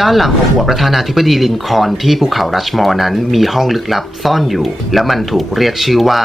ด้านหลังของหัวประธานาธิบดีลินคอนที่ภูเขารัชมอนั้นมีห้องลึกลับซ่อนอยู่ และมันถูกเรียกชื่อว่า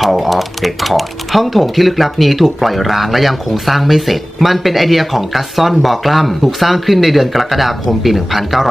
Hall of Record ห้องโถงที่ลึกลับนี้ถูกปล่อยร้างและยังคงสร้างไม่เสร็จ มันเป็นไอเดียของกัสซอนบอกลัมถูกสร้างขึ้นในเดือนกรกฎาคมปี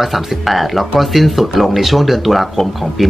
1938 แล้วก็สิ้นสุดลงในช่วงเดือนตุลาคมของปี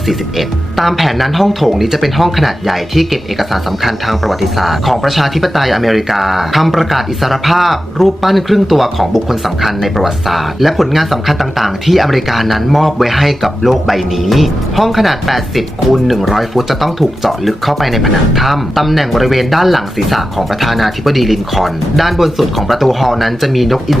1941 ตามแผนนั้นห้องโถงนี้จะเป็นห้องขนาดใหญ่ที่เก็บเอกสารสำคัญทางประวัติศาสตร์ของประชาธิปไตยอเมริกาคำประกาศอิสรภาพ รูปปั้นครึ่งตัวของบุคคลสำคัญในประวัติศาสตร์ และผลงานสำคัญต่างๆ ที่อเมริกานั้นมอบไว้ให้กับโลกใบนี้ ห้องขนาด 80คูณ100 ฟุตจะต้องถูกเจาะลึกเข้าไปในผนังถ้ำตำแหน่งบริเวณด้านหลังศีรษะของประธานาธิบดีลินคอนด้านบนสุดของประตูฮอลนั้นจะมีนกอิน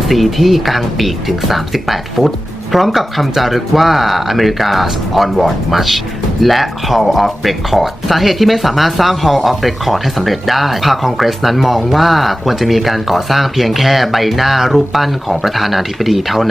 ทรีที่กางปีกถึง 38 ฟุต พร้อมกับคำจารึกว่า America's Onward March และ Hall of Record สาเหตุที่ไม่สามารถสร้าง Hall of Record ให้สำเร็จได้พาคองเกรสนั้นมองว่าควรจะมีการก่อสร้างเพียงแค่ใบหน้ารูปปั้นของประธานาธิบดีเท่านั้น